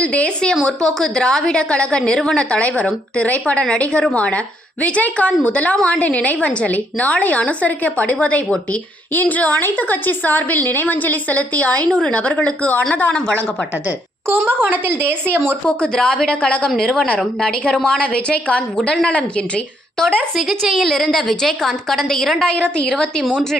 தமிழகத்தில் தேசிய முற்போக்கு திராவிட கழக நிறுவன தலைவரும் திரைப்பட நடிகருமான விஜயகாந்த் முதலாம் ஆண்டு நினைவஞ்சலி நாளை அனுசரிக்கப்படுவதை ஒட்டி இன்று அனைத்து கட்சி சார்பில் நினைவஞ்சலி செலுத்தி ஐநூறு நபர்களுக்கு அன்னதானம் வழங்கப்பட்டது. கும்பகோணத்தில் தேசிய முற்போக்கு திராவிட கழகம் நிறுவனரும் நடிகருமான விஜயகாந்த் உடல்நலம் இன்றி தொடர் சிகிச்சையில் இருந்த விஜயகாந்த் கடந்த இரண்டாயிரத்தி இருபத்தி மூன்று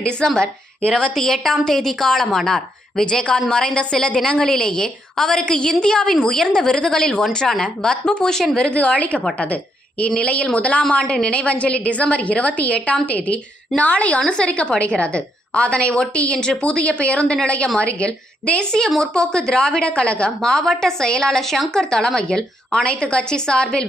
டிசம்பர் இருபத்தி எட்டாம் தேதி காலமானார். விஜயகாந்த் மறைந்த சில தினங்களிலேயே அவருக்கு இந்தியாவின் உயர்ந்த விருதுகளில் ஒன்றான பத்மபூஷன் விருது அளிக்கப்பட்டது. இந்நிலையில் முதலாம் ஆண்டு நினைவஞ்சலி டிசம்பர் இருபத்தி எட்டாம் தேதி நாளை அனுசரிக்கப்படுகிறது. அதனை ஒட்டி இன்று புதிய பேருந்து நிலையம் அருகில் தேசிய முற்போக்கு திராவிட கழக மாவட்ட செயலாளர் சங்கர் தலைமையில் அனைத்து கட்சி சார்பில்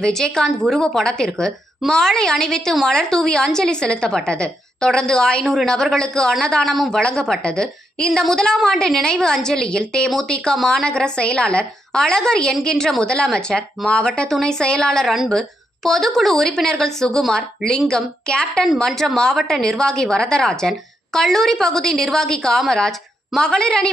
விஜயகாந்த் உருவ படத்திற்கு மாலை அணிவித்து மலர் தூவி அஞ்சலி செலுத்தப்பட்டது. தொடர்ந்து ஐநூறு நபர்களுக்கு அன்னதானமும் வழங்கப்பட்டது. இந்த முதலாம் ஆண்டு நினைவு அஞ்சலியில் தேமுதிக மாநகர செயலாளர் அழகர் என்கின்ற முதலமைச்சர் மாவட்ட துணை செயலாளர் அன்பு பொதுக்குழு உறுப்பினர்கள் சுகுமார் லிங்கம் கேப்டன் மன்ற மாவட்ட நிர்வாகி வரதராஜன் கல்லூரி பகுதி நிர்வாகி காமராஜ் மகளிர் அணி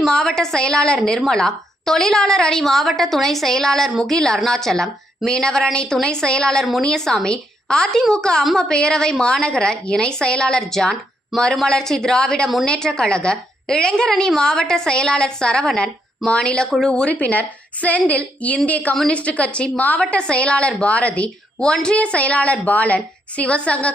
மாவட்ட செயலாளர் நிர்மலா தொழிலாளர் அணி மாவட்ட துணை செயலாளர் முகில் அருணாச்சலம் மீனவர் அணி துணை செயலாளர் முனியசாமி அதிமுக அம்ம பேரவை மாநகர இணை செயலாளர் ஜான் மறுமலர்ச்சி திராவிட முன்னேற்ற கழக இளைஞரணி மாவட்ட செயலாளர் சரவணன் மாநில குழு உறுப்பினர் செந்தில் இந்திய கம்யூனிஸ்ட் கட்சி மாவட்ட செயலாளர் பாரதி ஒன்றிய செயலாளர் பாலன் சிவசங்க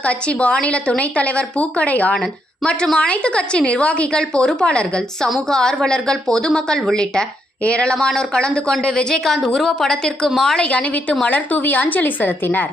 கட்சி மாநில துணைத் தலைவர் பூக்கடை ஆனந்த் மற்றும் அனைத்து கட்சி நிர்வாகிகள் பொறுப்பாளர்கள் சமூக ஆர்வலர்கள் பொதுமக்கள் உள்ளிட்ட ஏராளமானோர் கலந்து கொண்டு விஜயகாந்த் உருவப்படத்திற்கு மாலை அணிவித்து மலர் தூவி அஞ்சலி செலுத்தினர்.